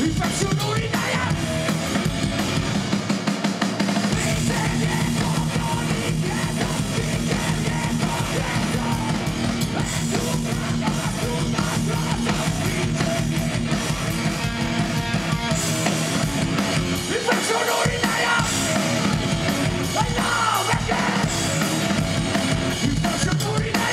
Infection